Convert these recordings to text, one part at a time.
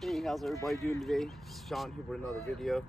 Hey, how's everybody doing today? It's Sean here with another video.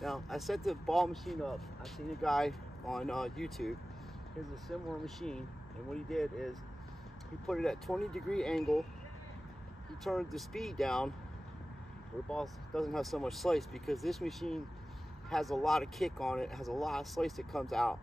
Now, I set the ball machine up. I seen a guy on uh, YouTube. Here's a similar machine, and what he did is he put it at 20 degree angle. He turned the speed down where the ball doesn't have so much slice because this machine has a lot of kick on it, has a lot of slice that comes out.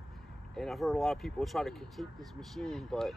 And I've heard a lot of people try to critique this machine, but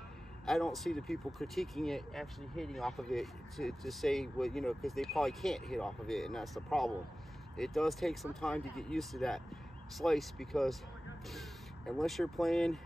I don't see the people critiquing it actually hitting off of it to, to say, well, you know, because they probably can't hit off of it, and that's the problem. It does take some time to get used to that slice because unless you're playing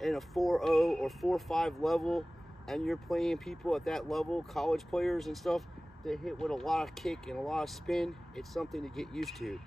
in a 4-0 or 4-5 level and you're playing people at that level, college players and stuff, they hit with a lot of kick and a lot of spin, it's something to get used to.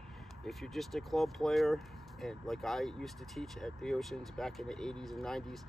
If you're just a club player, and like I used to teach at the Oceans back in the 80s and 90s,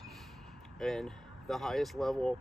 and the highest level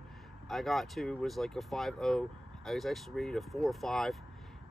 I got to was like a 5-0. I was actually rated a 4-5,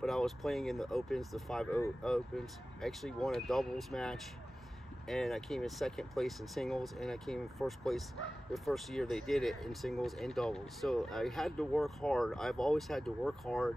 but I was playing in the opens, the 5-0 opens. I actually won a doubles match, and I came in second place in singles, and I came in first place the first year they did it in singles and doubles. So I had to work hard. I've always had to work hard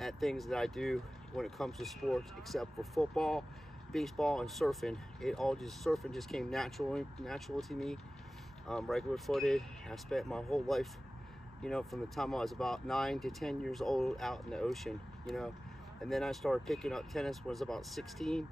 at things that I do when it comes to sports, except for football, baseball, and surfing. It all just surfing just came naturally natural to me um, regular footed. I spent my whole life, you know, from the time I was about nine to 10 years old out in the ocean, you know. And then I started picking up tennis when I was about 16.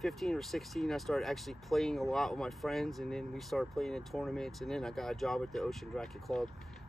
15 or 16, I started actually playing a lot with my friends, and then we started playing in tournaments, and then I got a job at the Ocean Racket Club,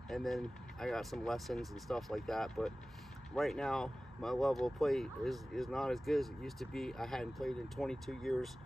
and then I got some lessons and stuff like that. But right now, my level of play is, is not as good as it used to be. I hadn't played in 22 years,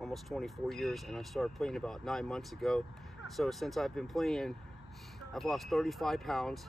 almost 24 years, and I started playing about nine months ago. So since I've been playing, I've lost 35 pounds.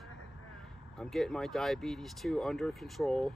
I'm getting my diabetes too under control.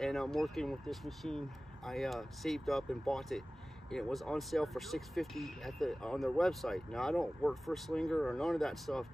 And I'm working with this machine. I uh, saved up and bought it. And it was on sale for 650 at the on their website. Now I don't work for Slinger or none of that stuff.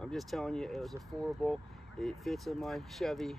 I'm just telling you it was affordable. It fits in my Chevy.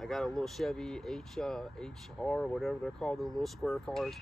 I got a little Chevy H uh, HR or whatever they're called, the little square cars.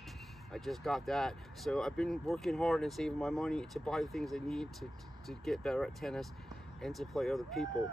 I just got that. So I've been working hard and saving my money to buy the things I need to, to, to get better at tennis and to play other people.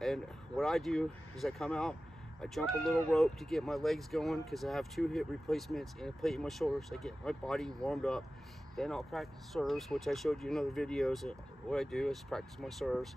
And what I do is I come out, I jump a little rope to get my legs going because I have two hip replacements and a plate in my shoulders. I get my body warmed up. Then I'll practice serves, which I showed you in other videos. Uh, what I do is practice my serves.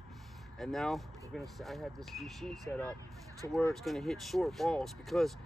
And now we're gonna. I have this machine set up to where it's gonna hit short balls because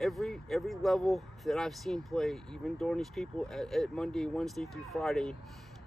every every level that I've seen play, even during these people at, at Monday, Wednesday through Friday,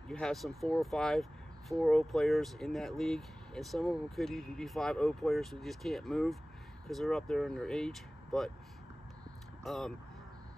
you have some four or five, 4-0 players in that league, and some of them could even be 5-0 players who just can't move because they're up there in their age. But um,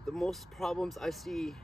the most problems I see,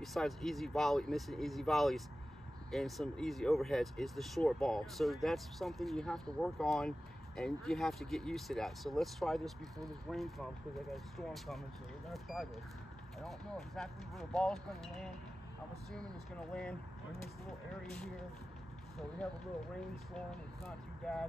besides easy volley, missing easy volleys, and some easy overheads, is the short ball. So that's something you have to work on and you have to get used to that. So let's try this before this rain comes because I got a storm coming. So we're gonna try this. I don't know exactly where the ball is gonna land. I'm assuming it's gonna land in this little area here. So we have a little rainstorm. It's not too bad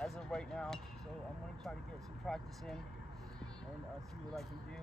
as of right now. So I'm gonna try to get some practice in and uh, see what I can do.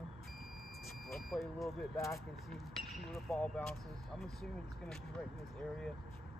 We'll play a little bit back and see see where the ball bounces. I'm assuming it's gonna be right in this area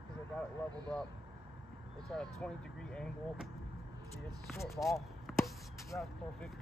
because I got it leveled up. It's at a 20 degree angle. See, it's a short ball. That's perfect.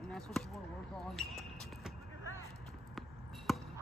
And that's what you want to work on. You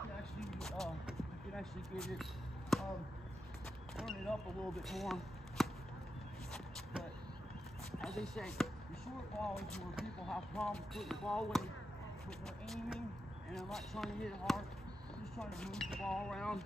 can actually, uh, you can actually get it, um, turn it up a little bit more. But as they say, the short ball is where people have problems putting the ball away, but they're aiming, and I'm not trying to hit hard. I'm just trying to move the ball around.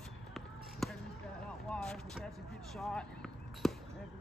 Get that out wide, but that's a good shot.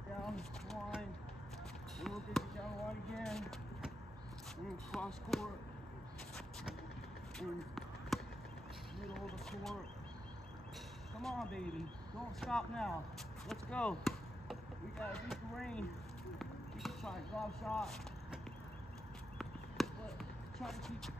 Down the line again. And cross court. And middle of the court. Come on, baby. Don't stop now. Let's go. We gotta beat the rain. You can try a drop shot. But try to keep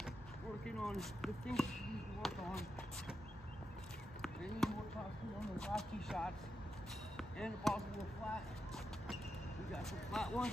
working on the things you need to work on. You need to work on those last two shots. And the ball's a little flat. We got some flat ones.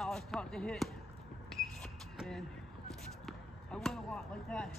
how I was taught to hit. And I win a lot like that.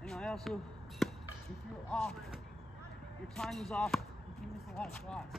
And I also, if you're off, your time is off, you can miss a lot of shots.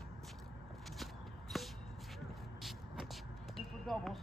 Just for doubles.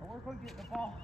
I work on getting the ball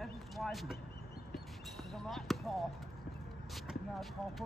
as it's rising. Because I'm not tall. I'm not a tall So,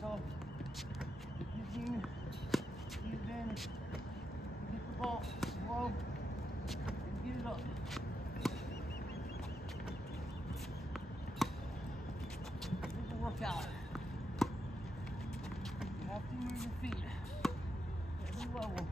can use advantage, get the ball slow and get it up. This will work out. You have to move your feet at every level.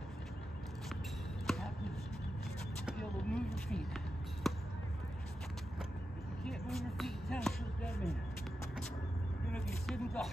You have to be able to move your feet. If you can't move your feet, tennis is dead man. You're gonna be a sitting duck.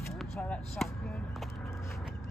I'm gonna try that shotgun.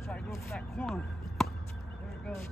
Try to go for that corner. There it goes.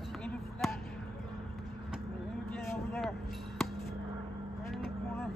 Let's aim for that. Aim again over there. Right in the corner.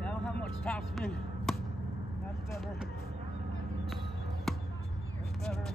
Yeah, I don't have much top. That's better. That's better.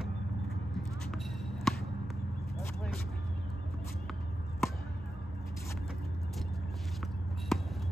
That's weight.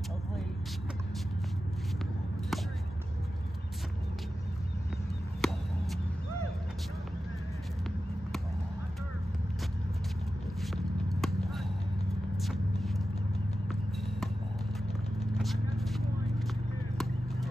That's weight.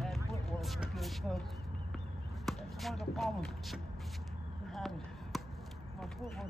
bad footwork because folks, that's one of the problems I'm having.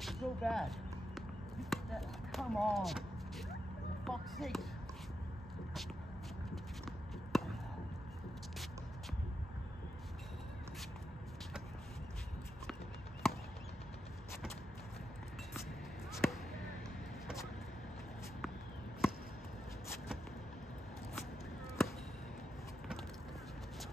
So bad. Come on. For fuck's sake.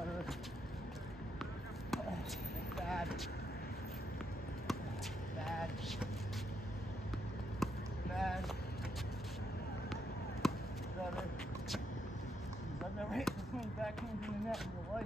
better. Bad. Bad. Bad. Better. I've never hit the swing backhand in my life.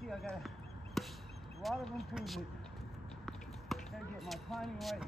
See, I got a lot of improvement. Gotta get my timing right.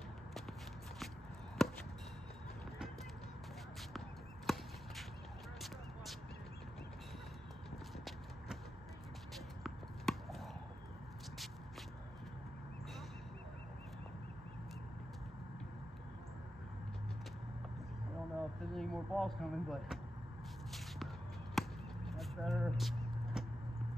I don't know if there's any more balls coming, but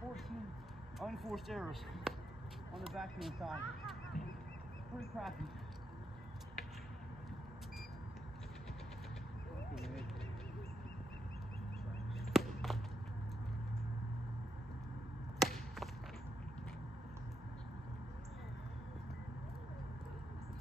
14 unforced errors on the backhand side. Pretty crappy.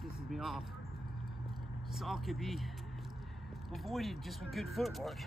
This Pisses me off. This all could be avoided just with good footwork.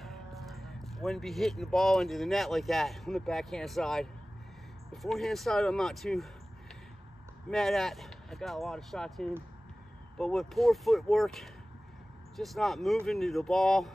Wouldn't be hitting the ball into the net like that on the backhand side. The forehand side, I'm not too mad at. I got a lot of shots in, but with poor footwork, just not moving to the ball,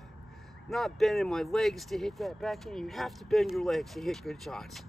not bending my legs to hit that backhand. You have to bend your legs to hit good shots.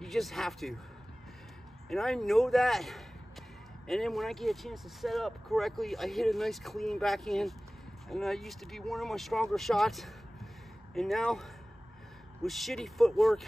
You just have to. And I know that. And then when I get a chance to set up correctly, I hit a nice clean backhand. And that used to be one of my stronger shots. And now, with shitty footwork,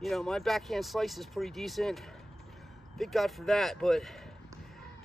you know, my backhand slice is pretty decent. Thank God for that. But,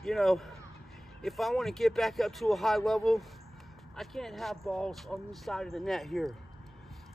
you know, if I want to get back up to a high level, I can't have balls on this side of the net here.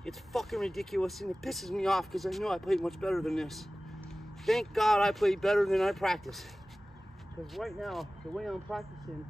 It's fucking ridiculous and it pisses me off because I know I played much better than this. Thank God I played better than I practice. Because right now, the way I'm practicing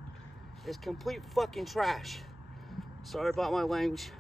is complete fucking trash. Sorry about my language,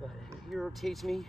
but it irritates me.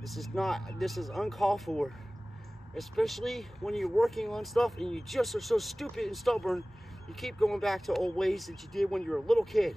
This is not, this is uncalled for. Especially when you're working on stuff and you just are so stupid and stubborn, you keep going back to old ways that you did when you were a little kid.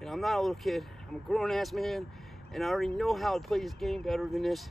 And I'm not a little kid, I'm a grown ass man, and I already know how to play this game better than this.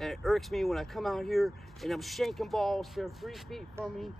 And it irks me when I come out here and I'm shanking balls, they're three feet from me,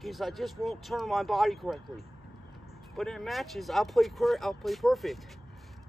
because I just won't turn my body correctly. But in matches, I'll play, I'll play perfect.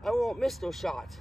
I won't miss those shots.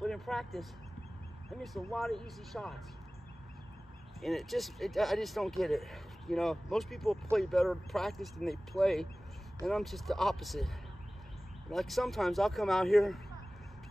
But in practice, I miss a lot of easy shots. And it just, it, I just don't get it. You know, most people play better practice than they play, and I'm just the opposite. Like sometimes I'll come out here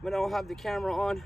when I don't have the camera on,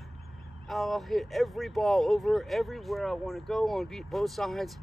I'll hit every ball over everywhere I want to go on beat both sides.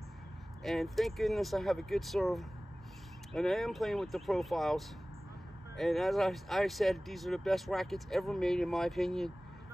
And thank goodness I have a good serve. And I am playing with the profiles. And as I, I said, these are the best rackets ever made in my opinion.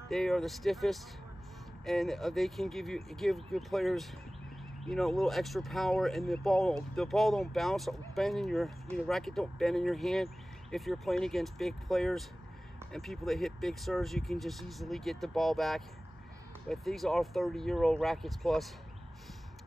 They are the stiffest and uh, they can give you give good players you know a little extra power and the ball the ball don't bounce bend in your you know racket don't bend in your hand if you're playing against big players and people that hit big serves, you can just easily get the ball back. But these are 30 year old rackets plus.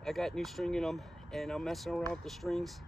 I got new string in them and I'm messing around with the strings.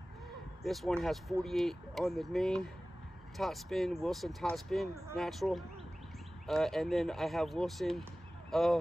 This one has 48 on the main, top spin, Wilson top spin, natural. Uh, and then I have Wilson uh,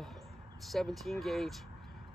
17 gauge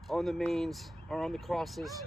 on the mains or on the crosses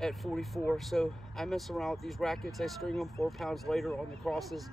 at 44. So I mess around with these rackets. I string them four pounds later on the crosses.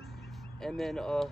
And then uh,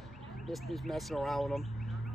just, just messing around with them.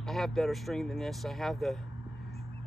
I have better string than this. I have the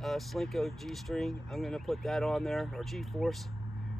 uh, Solinco G string. I'm gonna put that on there, or G Force.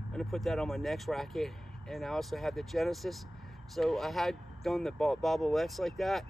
I'm gonna put that on my next racket. And I also have the Genesis. So I had done the Babolats like that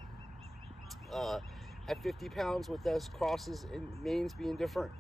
uh, at 50 pounds with those crosses and mains being different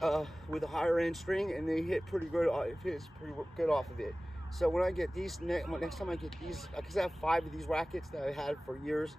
uh, with a higher end string and they hit pretty good, uh, it hits pretty good off of it. So when I get these, next, next time I get these, because I have five of these rackets that I had for years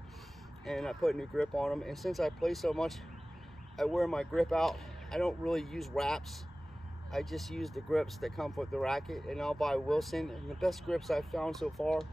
and I put a new grip on them. And since I play so much, I wear my grip out. I don't really use wraps. I just use the grips that come with the racket and I'll buy Wilson. And the best grips I've found so far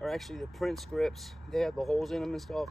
are actually the Prince grips. They have the holes in them and stuff.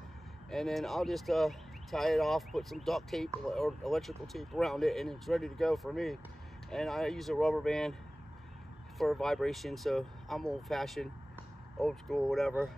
And then I'll just uh, tie it off, put some duct tape or electrical tape around it, and it's ready to go for me. And I use a rubber band for vibration, so I'm old fashioned, old school, whatever.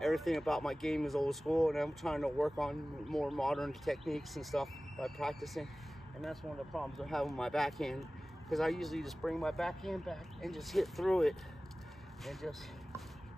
Everything about my game is old school, and I'm trying to work on more modern techniques and stuff by practicing. And that's one of the problems I have with my backhand, because I usually just bring my backhand back and just hit through it, and just,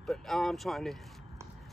but I'm trying to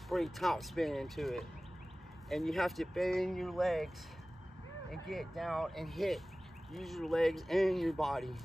bring top spin into it and you have to bend your legs and get down and hit. Use your legs and your body.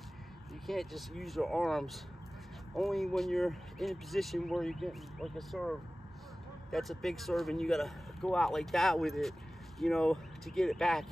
You can't just use your arms. Only when you're in a position where you're getting like a serve. That's a big serve and you gotta go out like that with it, you know, to get it back.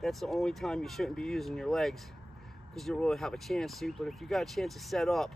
That's the only time you shouldn't be using your legs because you'll really have a chance to. But if you got a chance to set up,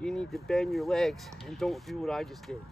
you need to bend your legs and don't do what I just did.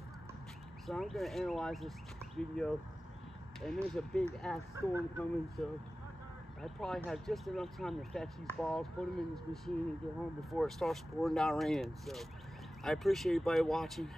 So I'm gonna analyze this video and there's a big ass storm coming, so I probably have just enough time to fetch these balls, put them in this machine, and get home before it starts pouring down raining. So I appreciate everybody watching.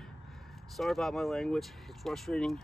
Sorry about my language, it's frustrating.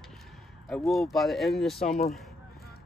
I will, by the end of the summer,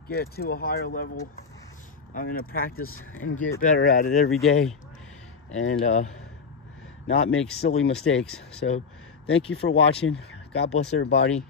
get to a higher level. I'm gonna practice and get better at it every day and uh, not make silly mistakes. So thank you for watching. God bless everybody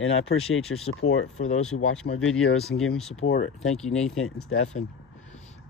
and I appreciate your support for those who watch my videos and give me support. Thank you, Nathan and Stefan.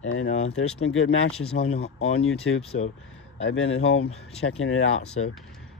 And uh, there's been good matches on on YouTube, so I've been at home checking it out. So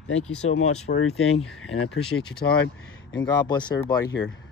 thank you so much for everything, and I appreciate your time. And God bless everybody here.